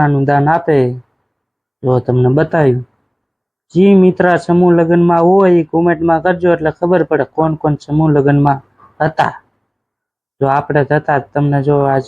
સોનાનું દાન આપે. જો તમને બતાવ્યું. જે મિત્ર, સમૂહ લગ્નમાં હોય એ કોમેન્ટમાં કરજો એટલે ખબર પડે કોણ કોણ સમૂહ લગ્નમાં હતા. જો આપણે હતા તમને જો આજ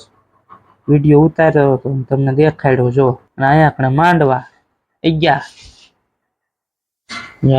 વીડિયો ઉતાર્યો હતો તમને દેખાડ્યો જો. અને અહીંયા આપણે માંડવા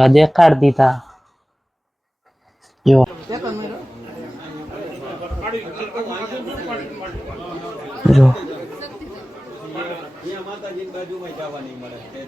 આ દેખાડ દીધા. જો. જો.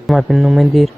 માપીનું મંદિર.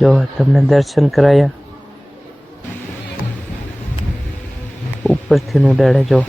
જો તમને દર્શન કરાયા. ઉપરથી ઉડાડે જો.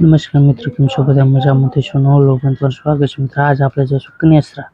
નમસ્કાર મિત્રો, કેમ છો? બધા મજામાં છો નવો લોગન પર સ્વાગત છે. મિત્રો, આજ આપણે જઈશું કનેસરા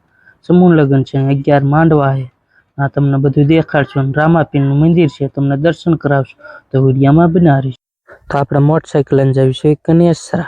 સમૂહ લગ્ન છે. અગિયાર માંડવા છે. આ તમને બધું દેખાડશું. અને રામાપીરનું મંદિર છે. તમને દર્શન કરાવશું. તો વિડીયોમાં બનાવીશ. તો આપણે મોટરસાઇકલ લઈને જઈશું કનેસરા.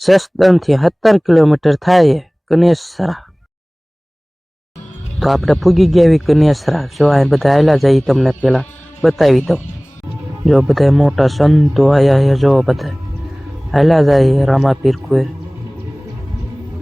જસદણથી સત્તર કિલોમીટર થાય કનેસરા. તો આપણે પૂગી ગયા એવી કનેસરા. જો આ બધા આયલા જાય ઈ તમને પેલા બતાવી દઉં. જો બધા મોટા સંતો આયા છે, જો બધા હાલા જાય રામાપીર કોઈ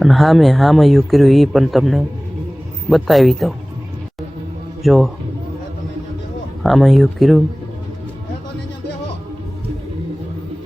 અને સામે સામે એવું કર્યું, એ પણ તમને બતાવી દઉં. જો આમાં એવું કર્યું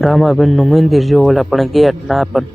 રામાબેનનું મંદિર જો ઓલા પણ ગેટ ના પણ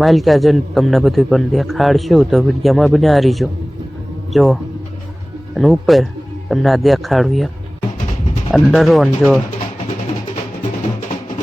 માલિકા જન તમને બધું પણ દેખાડશું તો વિડીયામાં બન્યા રહીજો જો, અને ઉપર તમને આ દેખાડું એમ. આ ડરોન જો.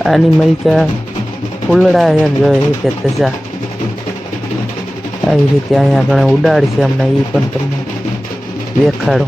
આની માલિકા ફૂલડા એમ જો એ રીતે ધજા. આવી રીતે અહીંયા ઘણા ઉડાડશે હમણાં એ પણ તમને દેખાડો.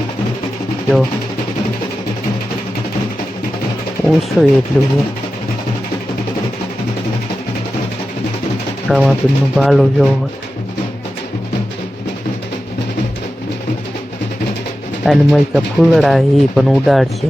જો. ઓછું એટલું છે. રામાપીરનું ભાલું જોવો અને મલિકા ફૂલડા એ પણ ઉડાડશે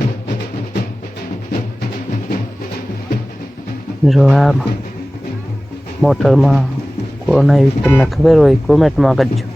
જો આ મોટરમાં કોને તમને ખબર હોય, કોમેન્ટમાં કરજો.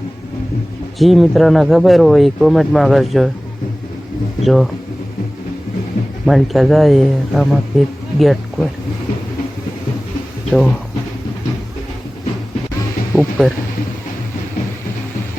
જી મિત્રને ખબર હોય કોમેન્ટમાં કરજો. જો મલિકા જાય, રામાપીર ગેટ કોઈ જો ઉપર.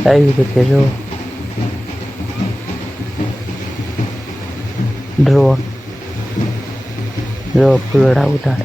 આવી રીતે જો. ડ્રોન જો ફૂલડા ઉડાડે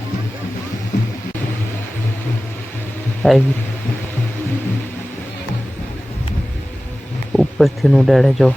આવી. ઉપરથી ઉડાડે જો.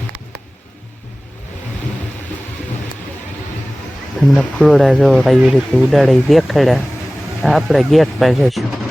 તમને ફૂલડા જો આવી રીતે ઉડાડે દેખાડ્યા આપણે ગેટ પાસે જઈશું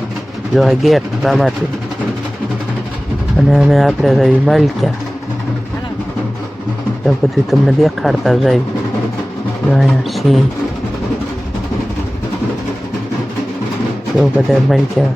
જો આ ગેટ રામાપીર અને અમે આપણે રવિ માલિક્યા. તો બધું તમને દેખાડતા જાય. જો અહીંયા સિંહ. તો બધા માલિક્યા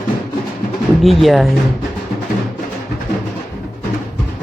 ઉગી ગયા છે.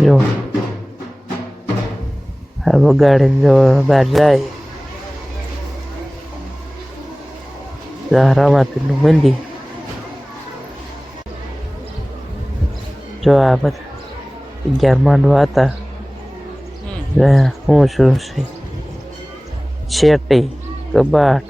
જો. આ વગાડીને જો બહાર જાય. રામાપીરનું મંદિર. જો આ બધા અગિયાર માંડવા હતા. હું શું છે? શેટી કબાટ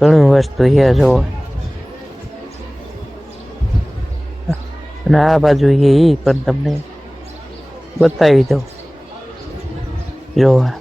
ઘણી વસ્તુ એ જોવા અને આ બાજુ એ પણ તમને બતાવી દઉં. જોવા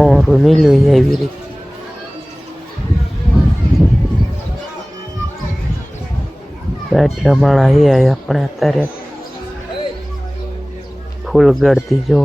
ઓરું મિલ્યું એવી રીતે એટલા માળા હે આપણે અત્યારે ફૂલ ગળતી જો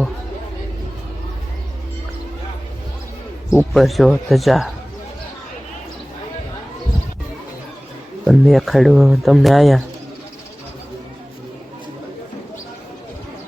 ઉપર જો ધજા પણ દેખાડ્યું તમને આયા.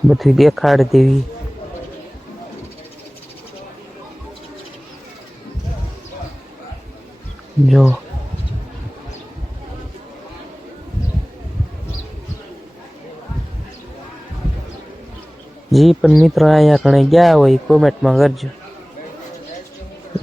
બધું દેખાડ દેવી. જો. જે, પણ મિત્રો અહીંયા કણે ગયા હોય કોમેન્ટમાં કરજો.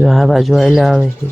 જો આ બાજુ આયલા આવે છે.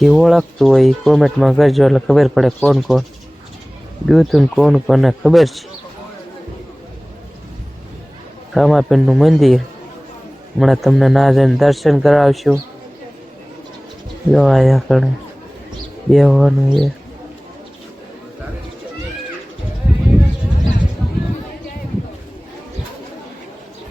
જે ઓળખતું હોય એ કોમેન્ટમાં કરજો, એટલે ખબર પડે કોણ કોણ. ગયું કોણ કોને ખબર છે. રામાપીરનું મંદિર. હમણાં તમને ના જઈને દર્શન કરાવશું. જો આયા કણે બેવાનું એ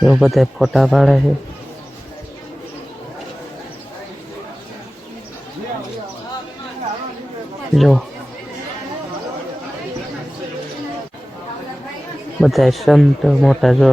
જો બધા ફોટા પાડે છે. જો. બધા સંત મોટા જો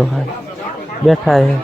બેઠા છે.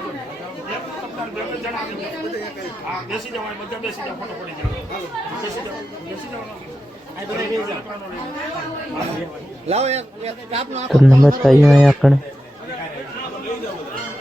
તમને બતાવ્યું અહીંયા કણે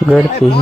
ગળતી.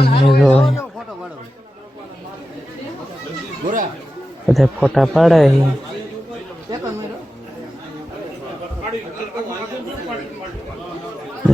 બધા ફોટા પાડે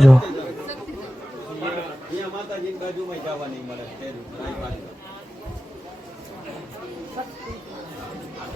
જો.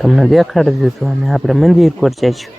તમને દેખાડી દીધું અને આપણે મંદિર પર જઈશું.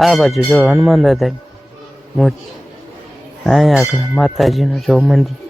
આ બાજુ જો હનુમાન દાદા અહીંયા આગળ માતાજીનું જો મંદિર.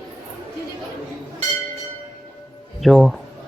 જો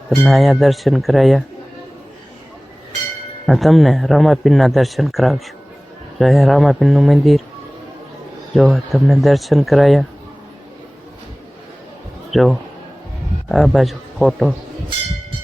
તમને અહીંયા દર્શન કરાયા. તમને રામાપીરના દર્શન કરાવશું. જો અહીંયા રામાપીરનું મંદિર, જો તમને દર્શન કરાયા. જો, આ બાજુ ફોટો,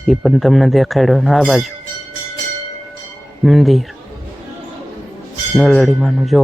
એ પણ તમને દેખાડ્યો. ને આ બાજુ મંદિર મેલડીમાંનું જો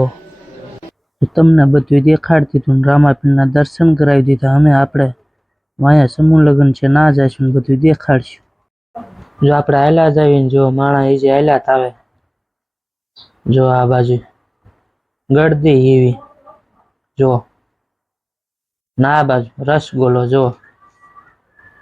તમને બધું દેખાડતી હતું રામાપીરના દર્શન કરાવી દીધા. અમે આપણે વાયા સમૂહ લગ્ન છે, ના જઈશું ને બધું દેખાડશું. જો આપણે હાલ્યા જ આવીને જો માણા એ જે હાલ્યા જ આવે જો આ બાજુ ગળદી એવી. જો. ના આ બાજુ રસગોલો જો.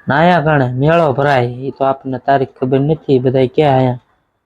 નાયા કારણે મેળો ભરાય. એ તો આપણને તારીખ ખબર નથી બધા ક્યાં અહીંયા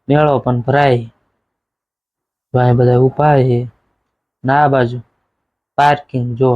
મેળો પણ ભરાય. ભાઈ બધા ઊભા છે. ના આ બાજુ પાર્કિંગ જો.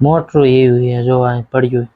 મોટરું એવું છે જો અહીં પડ્યું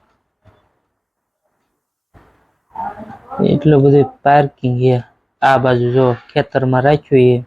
એટલું બધું પાર્કિંગ છે આ બાજુ જો ખેતરમાં રાખ્યું છે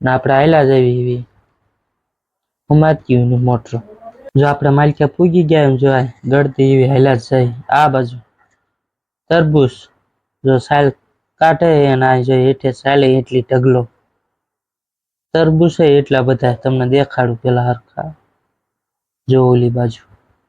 ને આપણે હાલ્યા જવી એવી ઉમાત્યું ને મોટર જો આપણે માલિકા પૂગી ગયા એમ જોવાય ગળતી એવી હાલ્યા જ જાય આ બાજુ તરબૂચ જો સાલ કાઢે અને આ જો હેઠે ચાલે એટલી ઢગલો તરબૂચ એટલા બધા તમને દેખાડું પેલા હરખા જો ઓલી બાજુ.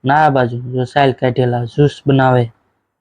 ના આ બાજુ, જો સાલ કાઢેલા, જ્યુસ બનાવે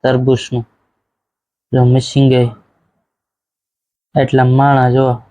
તરબૂચનું. જો ગઈ એટલા માણા જો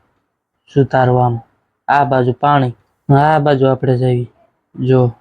સુતારવામાં. આ બાજુ પાણી. આ બાજુ આપણે જઈએ. જો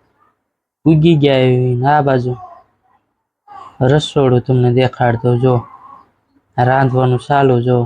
ઉગી ગયા એવી. આ બાજુ રસોડું તમને દેખાડતો જો. રાંધવાનું ચાલુ જો.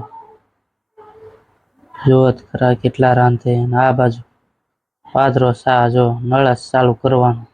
જોત ખરા કેટલા રાંધે આ બાજુ. પાદરો શાહ જો નળસ ચાલુ કરવાનું.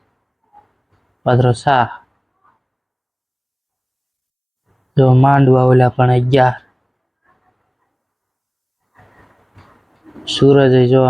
પાદરો શાહ. જો માંડવા ઓલા પણ અગિયાર. સૂરજ જો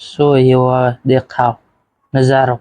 સો એવો આવે, દેખાવ, નજારો.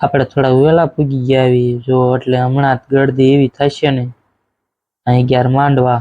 આપણે થોડા વહેલા પૂગી ગયા આવી જો એટલે હમણાં ગળદી એવી થશે ને. અહીં અગિયાર માંડવા.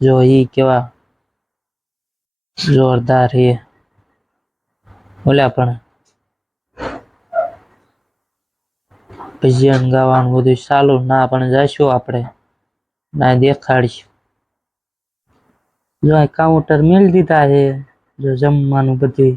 જો એ કેવા જોરદાર એ ઓલા પણ ભજન ગાવાનું બધું ચાલુ ના પણ જઈશું આપણે ના દેખાડીશું જો આ કાઉન્ટર મેળ દીધા છે જો જમવાનું બધી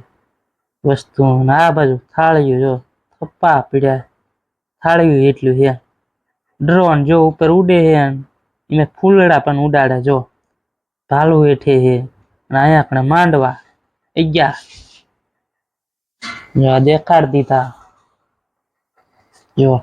વસ્તુ અને આ બાજુ થાળીઓ જો થપ્પા પીડ્યા થાળીઓ એટલું છે ડ્રોન જો ઉપર ઉડે છે એમાં ફૂલડા પણ ઉડાડે જો ભાલું હેઠે છે naya kena mandwa ija nyo de kardita yo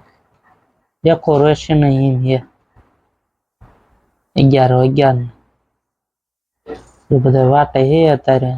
de koroshi na yim ye ija ro ija na yo bade he ya tare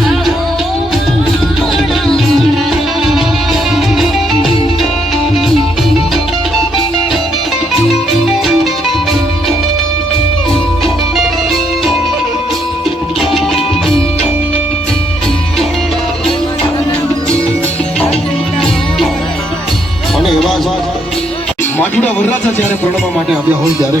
માટુડા વરરાજા જ્યારે પ્રણવા માટે આવ્યા હોય ત્યારે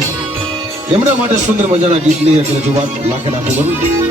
એમના માટે સુંદર મજાના ગીતની એક રજૂઆત લાખે નાખું કરું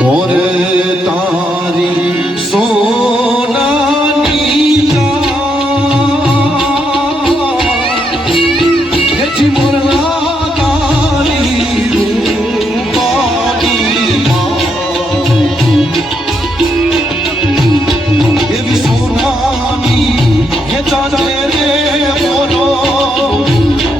મોર તારી સોનાની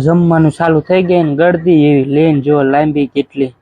જમવાનું ચાલુ થઈ ગયું ને ગળદી એવી લેન જો લાંબી કેટલી.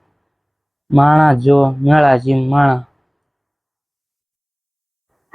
માણા જો, મેળા જેમ માણા.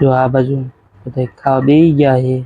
જો આ બાજુ બધા ખાવા બેસી ગયા છે.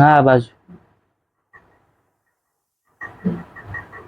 આ બાજુ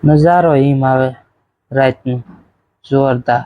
નજારો એમ આવે રાતનું, જોરદાર.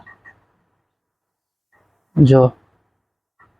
જો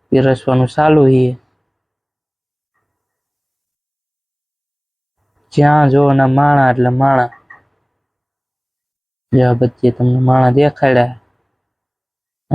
પીરસવાનું ચાલુ છે. જ્યાં જો ને માણા એટલે માણા. જ્યાં વચ્ચે તમને માણા દેખાડ્યા.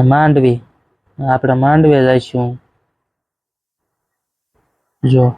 માંડવી. આપણે માંડવે જઈશું. જો.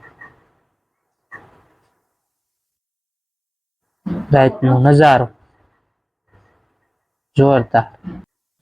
રાતનો નજારો. જોરદાર.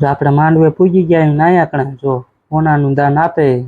જો આપણે માંડવે પૂજી ગયા નાયા કણા, જો કોનાનું દાન આપે.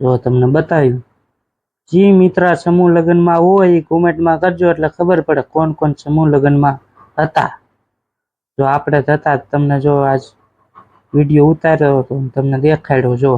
જો તમને બતાવ્યું. જે મિત્ર સમૂહ લગ્નમાં હોય એ કોમેન્ટમાં કરજો એટલે ખબર પડે કોણ કોણ સમૂહ લગ્નમાં હતા. જો આપણે જ હતા તમને જો આજ વીડિયો ઉતાર્યો હતો ને તમને દેખાડ્યો જો.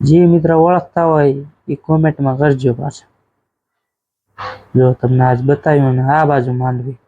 જે મિત્ર ઓળખતા હોય એ કોમેન્ટમાં કરજો પાછા. જો તમને આજ બતાવ્યું ને આ બાજુ માંડવી.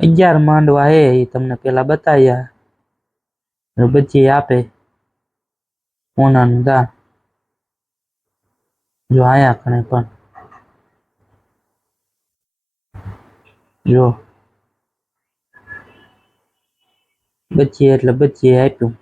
અગિયાર માંડવા હે એ તમને પેલા બતાવ્યા. બચી આપે. ઓનાનું દા જો આયા કણે પણ. જો. બચીએ એટલે બચીએ આપ્યું.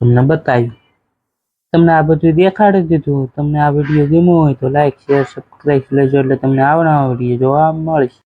તમને બતાવ્યું. તમને આ બધું દેખાડી દીધું. તમને આ વીડિયો ગમ્યો હોય તો લાઈક શેર સબસ્ક્રાઈબ લેજો એટલે તમને આવનારા વીડિયો જોવા મળશે.